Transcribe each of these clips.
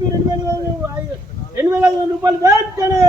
రెండు వేల రెండు వేల ఐదు వందల రూపాయలు వెంటనే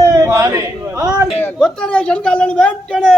కొత్త రేషన్ కార్డులను వెంటనే.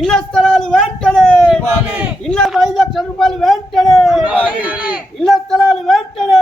ఇళ్ళ స్థలాలు వెంటనే. ఇళ్ళ ఐదు లక్షల రూపాయలు వెంటనే. ఇళ్ళ స్థలాలు వెంటనే.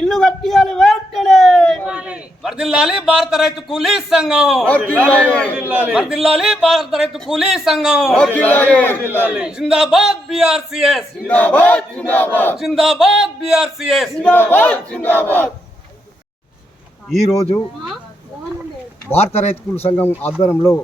ఇల్లు కట్టియాలి వెంటనే వర్దిల్లాలి భారత రైతు కూలీ సంఘం. వర్దిల్లాలి భారత రైతు కూలీ సంఘం. జిందాబాద్ బిఆర్సిఎస్. జిందాబాద్ జిందాబాద్. జిందాబాద్ బిఆర్సిఎస్. జిందాబాద్ జిందాబాద్. ఈరోజు భారత రైతు కూలి సంఘం ఆధ్వర్యంలో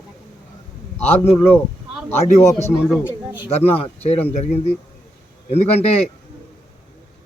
ఆర్మూర్లో ఆర్డీఓ ఆఫీస్ ముందు ధర్నా చేయడం జరిగింది. ఎందుకంటే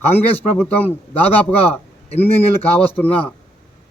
కాంగ్రెస్ ప్రభుత్వం దాదాపుగా ఎనిమిది నెలలు కావస్తున్నా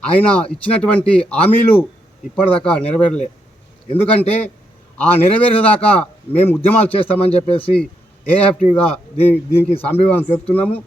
ఆయన ఇచ్చినటువంటి హామీలు ఇప్పటిదాకా నెరవేరలే. ఎందుకంటే ఆ నెరవేరేదాకా మేము ఉద్యమాలు చేస్తామని చెప్పేసి ఏఎఫ్టీగా దీ దీనికి సంభివాదం చెప్తున్నాము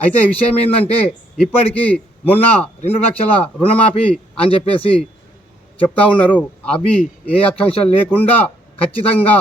అయితే విషయం ఏంటంటే ఇప్పటికీ మొన్న రెండు లక్షల రుణమాఫీ అని చెప్పేసి చెప్తా ఉన్నారు. అవి ఏ ఆకాంక్షలు లేకుండా ఖచ్చితంగా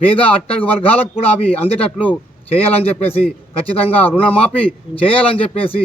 పేద అట్టడుగు వర్గాలకు కూడా అవి అందేటట్లు చేయాలని చెప్పేసి ఖచ్చితంగా రుణమాఫీ చేయాలని చెప్పేసి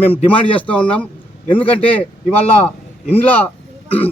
మేము డిమాండ్ చేస్తూ ఉన్నాం. ఎందుకంటే ఇవాళ ఇండ్ల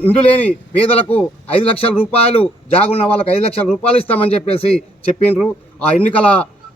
ఇండ్లు లేని పేదలకు ఐదు లక్షల రూపాయలు జాగున్న వాళ్ళకి ఐదు లక్షల రూపాయలు ఇస్తామని చెప్పేసి చెప్పిండ్రు. ఆ ఎన్నికల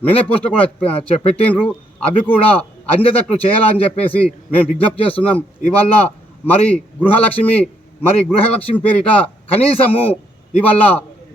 మేనిఫెస్టో కూడా పెట్టిండ్రు. అవి కూడా అందేటట్లు చేయాలని చెప్పేసి మేము విజ్ఞప్తి చేస్తున్నాం. ఇవాళ మరి గృహలక్ష్మి మరి గృహలక్ష్మి పేరిట కనీసము ఇవాళ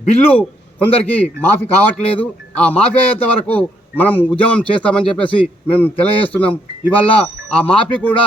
బిల్లు కొందరికి మాఫీ కావట్లేదు. ఆ మాఫీ అయ్యేంత వరకు మనం ఉద్యమం చేస్తామని చెప్పేసి మేము తెలియజేస్తున్నాం. ఇవాళ ఆ మాఫీ కూడా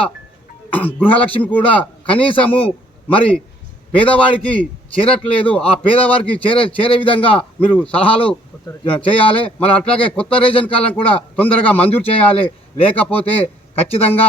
గృహలక్ష్మి కూడా కనీసము మరి పేదవాడికి చేరట్లేదు. ఆ పేదవారికి చేరే చేరే విధంగా మీరు సలహాలు చేయాలి. మరి అట్లాగే కొత్త రేషన్ కార్డులను కూడా తొందరగా మంజూరు చేయాలి. లేకపోతే ఖచ్చితంగా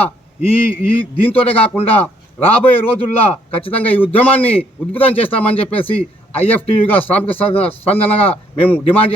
ఈ ఈ దీంతోనే కాకుండా రాబోయే రోజుల్లో ఖచ్చితంగా ఈ ఉద్యమాన్ని ఉద్భుతం చేస్తామని చెప్పేసి ఐఎఫ్టీవీగా శ్రామిక స్పందనగా మేము డిమాండ్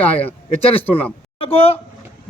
హెచ్చరిస్తున్నాం.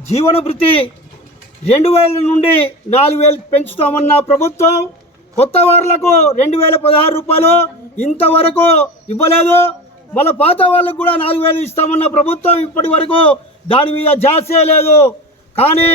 జీవన వృత్తి రెండు వేల నుండి నాలుగు వేలు పెంచుతామన్న ప్రభుత్వం కొత్త వారులకు రెండు వేల పదహారు రూపాయలు ఇంతవరకు ఇవ్వలేదు. మళ్ళీ పాత వాళ్ళకు కూడా నాలుగు వేలు ఇస్తామన్న ప్రభుత్వం ఇప్పటి వరకు దాని మీద జాసే లేదు. కానీ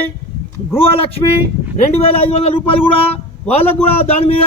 గృహలక్ష్మి రెండు వేల ఐదు వందల రూపాయలు కూడా వాళ్ళకు కూడా దాని మీద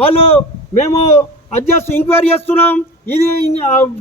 వాళ్ళు మేము అడ్జస్ట్ ఎంక్వైరీ చేస్తున్నాం. ఇది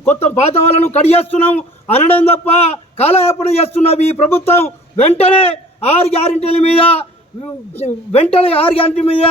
కొత్త పాత వాళ్ళను కడిగేస్తున్నాం. అనడం తప్ప కాలయాపన చేస్తున్నాం ఈ ప్రభుత్వం వెంటనే ఆరు గ్యారెంటీల మీద వెంటనే ఆరు గ్యారెంటీ మీద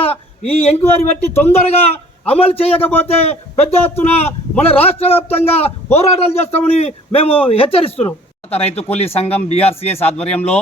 ఈ ఎంక్వైరీ పెట్టి తొందరగా అమలు చేయకపోతే పెద్ద ఎత్తున మన రాష్ట్ర వ్యాప్తంగా పోరాటాలు చేస్తామని మేము హెచ్చరిస్తున్నాం. రైతు కూలీ సంఘం బీఆర్సీఎస్ ఆధ్వర్యంలో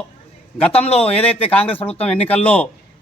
గతంలో ఏదైతే కాంగ్రెస్ ప్రభుత్వం ఎన్నికల్లో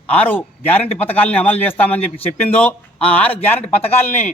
ఆరు గ్యారంటీ పథకాలని అమలు చేస్తామని చెప్పి చెప్పిందో ఆ ఆరు గ్యారంటీ పథకాలని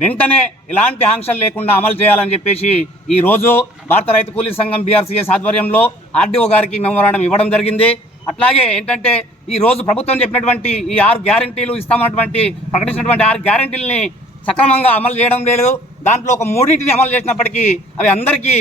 వెంటనే ఎలాంటి ఆంక్షలు లేకుండా అమలు చేయాలని చెప్పేసి ఈ రోజు భారత రైతు కూలీ సంఘం బీఆర్సీఎస్ ఆధ్వర్యంలో ఆర్డీఓ గారికి మెమోరాండం ఇవ్వడం జరిగింది. అట్లాగే ఏంటంటే ఈ రోజు ప్రభుత్వం చెప్పినటువంటి ఈ ఆరు గ్యారంటీలు ఇస్తామన్నటువంటి ప్రకటించినటువంటి ఆరు గ్యారంటీలని సక్రమంగా అమలు చేయడం లేదు. దాంట్లో ఒక మూడింటిని అమలు చేసినప్పటికీ అవి అందరికీ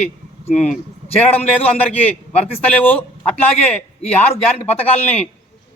చేరడం లేదు అందరికీ వర్తిస్తలేవు. అట్లాగే ఈ ఆరు గ్యారంటీ పథకాలని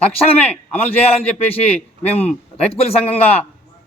తక్షణమే అమలు చేయాలని చెప్పేసి మేము రైతు కూలీ సంఘంగా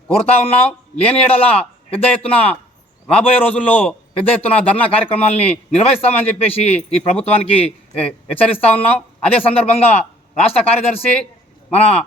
కోరుతా ఉన్నాం. లేని ఏడల పెద్ద ఎత్తున రాబోయే రోజుల్లో పెద్ద ఎత్తున ధర్నా కార్యక్రమాలని నిర్వహిస్తామని చెప్పేసి ఈ ప్రభుత్వానికి హెచ్చరిస్తా ఉన్నాం. అదే సందర్భంగా రాష్ట్ర కార్యదర్శి మన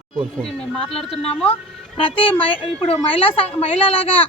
మాట్లాడుతున్నాము. ప్రతి ఇప్పుడు మహిళా మహిళలాగా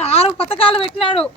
ఆరు పథకాలు పెట్టినాడు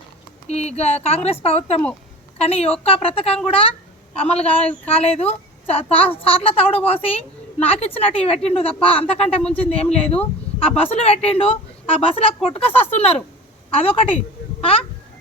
ఈ గ- కాంగ్రెస్ ప్రభుత్వము. కానీ ఒక్క పథకం కూడా అమలు కాలేదు. చా- తా- పోసి నాకు ఇచ్చినట్టు ఇవి పెట్టిండు తప్ప అంతకంటే ముంచింది ఏం లేదు. ఆ బస్సులు పెట్టిండు ఆ బస్సులకు కొట్టుకసస్తున్నారు అదొకటి.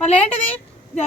వాళ్ళు ఏంటిది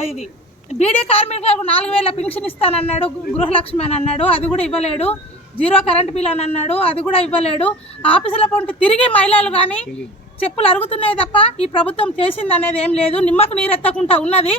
ఇది బీడీ కార్మికులకు నాలుగు వేల పెన్షన్ ఇస్తానన్నాడు గృహలక్ష్మి అని అన్నాడు అది కూడా ఇవ్వలేడు. జీరో కరెంట్ బిల్ అని అన్నాడు అది కూడా ఇవ్వలేడు. ఆఫీసుల పొంటి తిరిగి మహిళలు కానీ చెప్పులు అరుగుతున్నాయి తప్ప ఈ ప్రభుత్వం చేసింది అనేది ఏం లేదు. నిమ్మకు నీరెత్తకుండా ఉన్నది.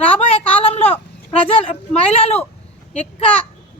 రాబోయే కాలంలో ప్రజలు మహిళలు ఎక్క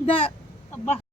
ద- అబ్బా.